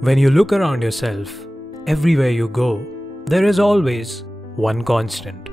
When you look around yourself, everywhere you go, there is always one constant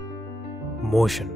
motion.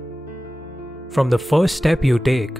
From the first step you take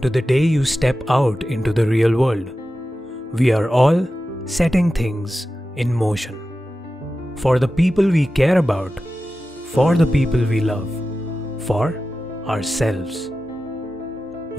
to the day you step out into the real world, we are all setting things in motion. For the people we care about, for the people we love, for ourselves.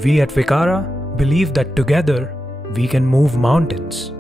We at Vicara believe that together we can move mountains.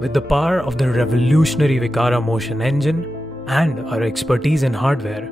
With the power of the revolutionary Vicara motion engine and our expertise in hardware,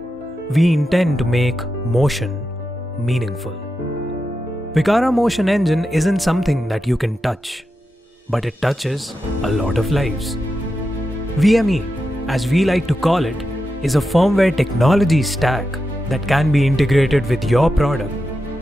we intend to make motion meaningful. Vicara motion engine isn't something that you can touch, but it touches a lot of lives. VME, as we like to call it, is a firmware technology stack that can be integrated with your product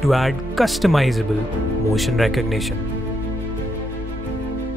to add customizable motion recognition.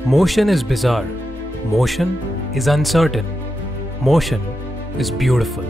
Motion is bizarre. Motion is uncertain. Motion is beautiful.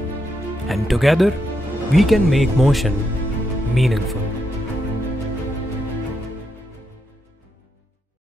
And together, we can make motion meaningful.